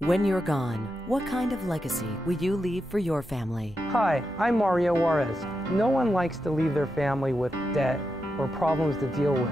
When you're gone, what kind of legacy will you leave for your family? Hi, I'm Mario Juarez. No one likes to leave their family with debt or problems to deal with.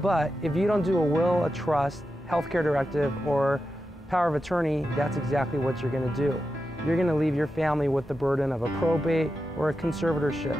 But if you don't do a will, a trust, healthcare directive, or power of attorney, that's exactly what you're going to do. You're going to leave your family with the burden of a probate or a conservatorship.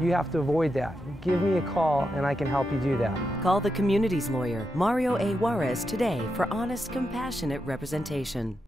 You have to avoid that. Give me a call and I can help you do that. Call the community's lawyer, Mario A. Juarez, today for honest, compassionate representation.